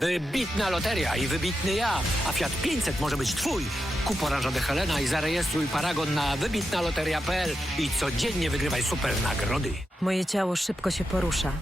Wybitna loteria i wybitny ja, a Fiat 500 może być twój. Kup oranżadę Helena i zarejestruj paragon na wybitnaloteria.pl i codziennie wygrywaj super nagrody. Moje ciało szybko się porusza,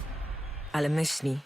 ale myśli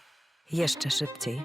jeszcze szybciej.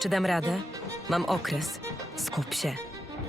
Czy dam radę? Mam okres. Skup się.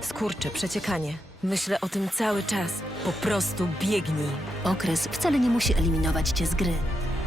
Skurcze, przeciekanie. Myślę o tym cały czas. Po prostu biegnij. Okres wcale nie musi eliminować cię z gry.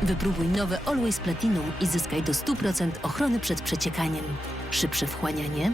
Wypróbuj nowe Always Platinum i zyskaj do 100% ochrony przed przeciekaniem. Szybsze wchłanianie,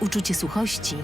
uczucie suchości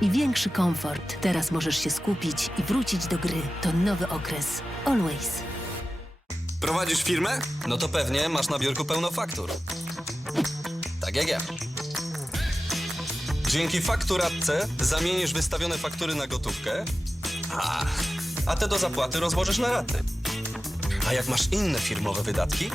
i większy komfort. Teraz możesz się skupić i wrócić do gry. To nowy okres. Always. Prowadzisz firmę? No to pewnie masz na biurku pełno faktur. Tak jak ja. Dzięki fakturatce zamienisz wystawione faktury na gotówkę, a, a te do zapłaty rozłożysz na raty. A jak masz inne firmowe wydatki,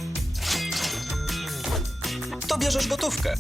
to bierzesz gotówkę.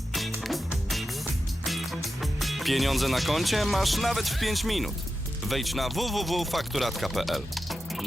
Pieniądze na koncie masz nawet w 5 minut. Wejdź na www.fakturatka.pl.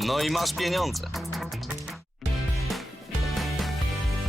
No i masz pieniądze.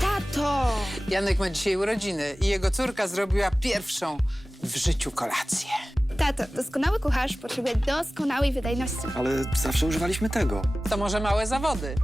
Tato! Janek ma dzisiaj urodziny i jego córka zrobiła pierwszą w życiu kolację. Tato, doskonały kucharz potrzebuje doskonałej wydajności. Ale zawsze używaliśmy tego. To może małe zawody.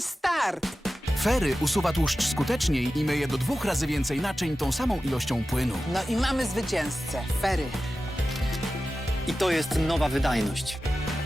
I start! Fery usuwa tłuszcz skuteczniej i myje do dwóch razy więcej naczyń tą samą ilością płynu. No i mamy zwycięzcę, Fery. I to jest nowa wydajność.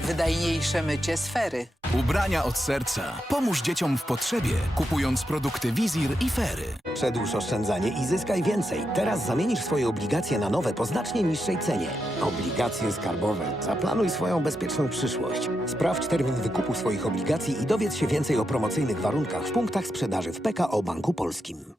Wydajniejsze mycie sfery. Ubrania od serca. Pomóż dzieciom w potrzebie, kupując produkty Wizir i Fery. Przedłuż oszczędzanie i zyskaj więcej. Teraz zamienisz swoje obligacje na nowe po znacznie niższej cenie. Obligacje skarbowe. Zaplanuj swoją bezpieczną przyszłość. Sprawdź termin wykupu swoich obligacji i dowiedz się więcej o promocyjnych warunkach w punktach sprzedaży w PKO Banku Polskim.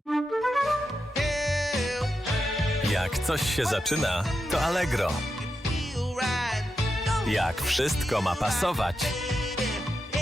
Jak coś się zaczyna, to Allegro. Jak wszystko ma pasować,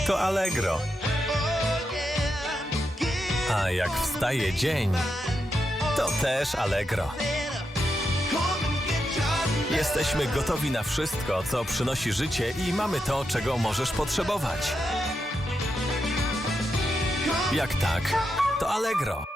to Allegro. A jak wstaje dzień, to też Allegro. Jesteśmy gotowi na wszystko, co przynosi życie i mamy to, czego możesz potrzebować. Jak tak, to Allegro.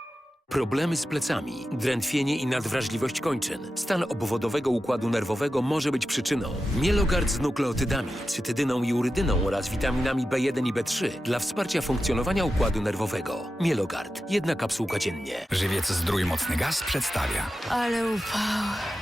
Problemy z plecami, drętwienie i nadwrażliwość kończyn. Stan obwodowego układu nerwowego może być przyczyną. Mielogard z nukleotydami, cytydyną i urydyną oraz witaminami B1 i B3 dla wsparcia funkcjonowania układu nerwowego. Mielogard. Jedna kapsułka dziennie. Żywiec Zdrój Mocny Gaz przedstawia. Ale upał.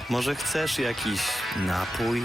Może chcesz jakiś napój?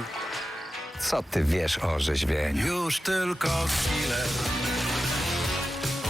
Co ty wiesz o orzeźwieniu? Już tylko chwilę.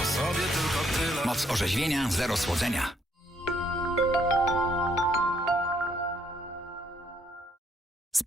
O sobie tylko tyle. Moc orzeźwienia, zero słodzenia.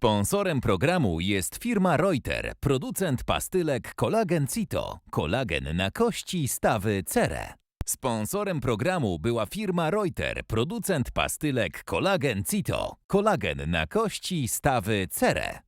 Sponsorem programu jest firma Reuter, producent pastylek Kolagen Cito, kolagen na kości, stawy, cerę. Sponsorem programu była firma Reuter, producent pastylek Kolagen Cito, kolagen na kości, stawy, cerę.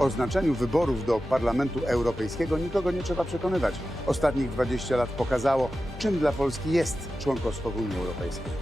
O znaczeniu wyborów do Parlamentu Europejskiego nikogo nie trzeba przekonywać. Ostatnich 20 lat pokazało, czym dla Polski jest członkostwo w Unii Europejskiej.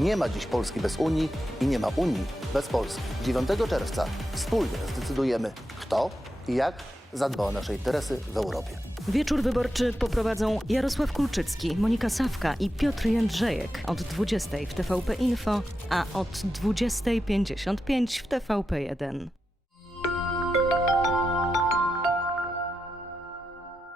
Nie ma dziś Polski bez Unii i nie ma Unii bez Polski. 9 czerwca wspólnie zdecydujemy, kto i jak zadba o nasze interesy w Europie. Wieczór wyborczy poprowadzą Jarosław Kulczycki, Monika Sawka i Piotr Jędrzejek od 20 w TVP Info, a od 20.55 w TVP1.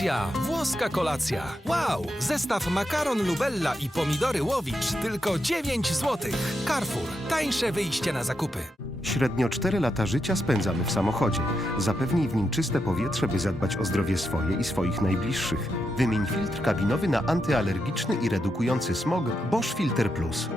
Misja włoska kolacja. Wow! Zestaw makaron Lubella i pomidory Łowicz tylko 9 zł. Carrefour. Tańsze wyjście na zakupy. Średnio 4 lata życia spędzamy w samochodzie. Zapewnij w nim czyste powietrze, by zadbać o zdrowie swoje i swoich najbliższych. Wymień filtr kabinowy na antyalergiczny i redukujący smog Bosch Filter Plus.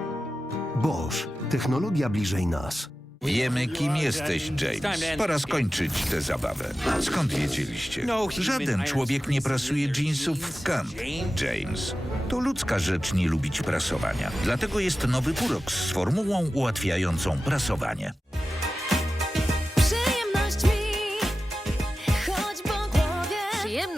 Bosch. Technologia bliżej nas. Wiemy, kim jesteś, James. Pora skończyć tę zabawę. Skąd wiedzieliście? Żaden człowiek nie prasuje jeansów w kamp, James. To ludzka rzecz nie lubić prasowania. Dlatego jest nowy Purox z formułą ułatwiającą prasowanie.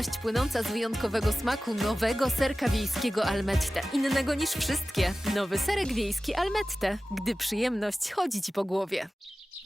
Przyjemność płynąca z wyjątkowego smaku nowego serka wiejskiego Almette. Innego niż wszystkie. Nowy serek wiejski Almette. Gdy przyjemność chodzi ci po głowie.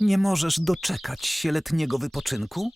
Nie możesz doczekać się letniego wypoczynku?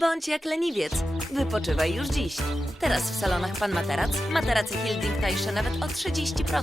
Bądź jak leniwiec. Wypoczywaj już dziś. Teraz w salonach Pan Materac materace Hilding tańsze nawet o 30%.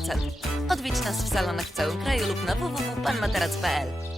Odwiedź nas w salonach w całym kraju lub na www.panmaterac.pl.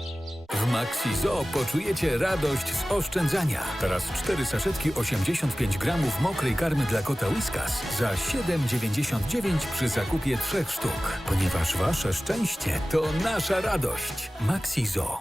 W Maxi Zoo poczujecie radość z oszczędzania. Teraz 4 saszetki 85 gramów mokrej karmy dla kota Whiskas za 7,99 przy zakupie 3 sztuk. Ponieważ wasze szczęście to nasza radość. Maxi Zoo.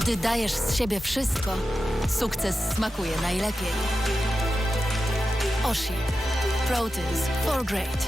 Gdy dajesz z siebie wszystko, sukces smakuje najlepiej. Oshi. Proteins for great.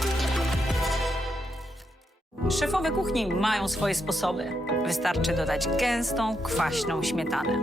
Szefowe kuchni mają swoje sposoby. Wystarczy dodać gęstą, kwaśną śmietanę.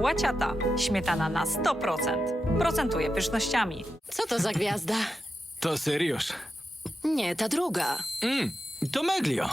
Łaciata, śmietana na 100%. Procentuje pysznościami. Co to za gwiazda? To Syriusz. Nie, ta druga. Mm, to Meglio.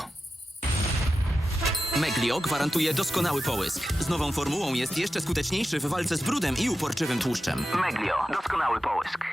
Meglio gwarantuje doskonały połysk. Z nową formułą jest jeszcze skuteczniejszy w walce z brudem i uporczywym tłuszczem. Meglio. Doskonały połysk.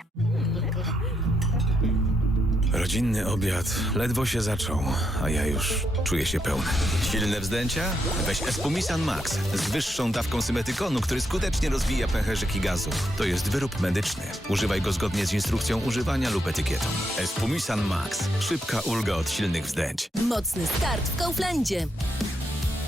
Rodzinny obiad ledwo się zaczął, a ja już czuję się pełny. Silne wzdęcia? Weź Espumisan Max z wyższą dawką symetykonu, który skutecznie rozwija pęcherzyki gazu. To jest wyrób medyczny. Używaj go zgodnie z instrukcją używania lub etykietą. Espumisan Max. Szybka ulga od silnych wzdęć. Mocny start w Kauflandzie.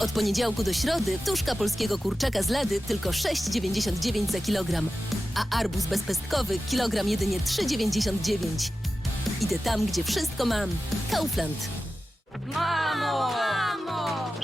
Od poniedziałku do środy tuszka polskiego kurczaka z ledy tylko 6,99 za kilogram, a arbuz bezpestkowy kilogram jedynie 3,99. Idę tam, gdzie wszystko mam. Kaufland. Mamo! Mamo!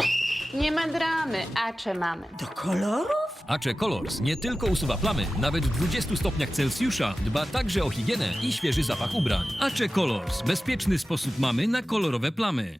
Nie ma dramy, a czy mamy? Do kolorów? Acze Colors nie tylko usuwa plamy, nawet w 20 stopniach Celsjusza dba także o higienę i świeży zapach ubrań. Acze Colors. Bezpieczny sposób mamy na kolorowe plamy.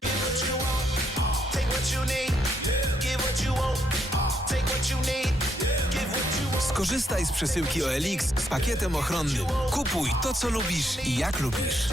Skorzystaj z przesyłki OLX z pakietem ochronnym. Kupuj to, co lubisz i jak lubisz.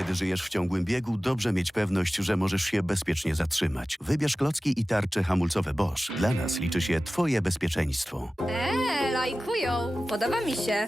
Kiedy żyjesz w ciągłym biegu, dobrze mieć pewność, że możesz się bezpiecznie zatrzymać. Wybierz klocki i tarcze hamulcowe Bosch. Dla nas liczy się Twoje bezpieczeństwo. Eee, lajkują. Podoba mi się.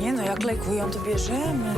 Nie no, jak lajkują, to bierzemy.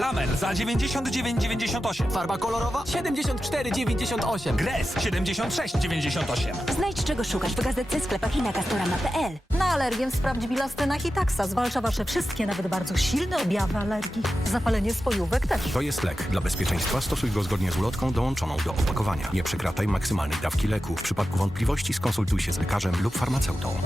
Lamel za 99,98. Farba kolorowa 74,98. Gres 76,98. Znajdź czego szukasz w gazetce, sklepach i na Castorama.pl. Na alergię sprawdź bilastę na Hitaxa. Zwalcza wasze wszystkie, nawet bardzo silne objawy alergii. Zapalenie spojówek też. To jest lek. Dla bezpieczeństwa stosuj go zgodnie z ulotką dołączoną do opakowania. Nie przekraczaj maksymalnej dawki leku. W przypadku wątpliwości skonsultuj się z lekarzem lub farmaceutą.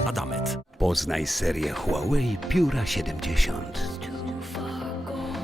Adamet. Poznaj serię Huawei Pióra 70.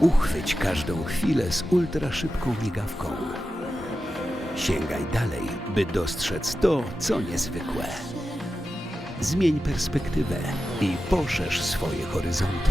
Uchwyć każdą chwilę z ultraszybką migawką. Sięgaj dalej, by dostrzec to, co niezwykłe. Zmień perspektywę i poszerz swoje horyzonty.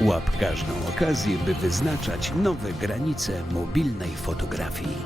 Łap każdą okazję, by wyznaczać nowe granice mobilnej fotografii.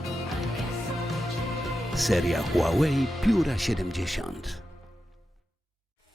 Seria Huawei Pióra 70.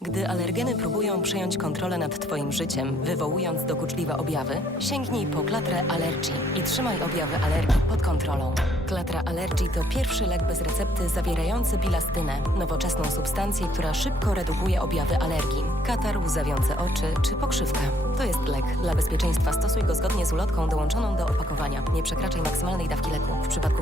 Gdy alergeny próbują przejąć kontrolę nad Twoim życiem, wywołując dokuczliwe objawy, sięgnij po Klatrę Allergy i trzymaj objawy alergii pod kontrolą. Klatra Allergy to pierwszy lek bez recepty zawierający bilastynę, nowoczesną substancję, która szybko redukuje objawy alergii. Katar, łzawiące oczy czy pokrzywka. To jest lek. Dla bezpieczeństwa stosuj go zgodnie z ulotką dołączoną do opakowania. Nie przekraczaj maksymalnej dawki leku. W przypadku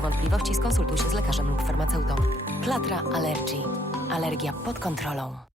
wątpliwości skonsultuj się z lekarzem lub farmaceutą. Klatra Allergy. Alergia pod kontrolą.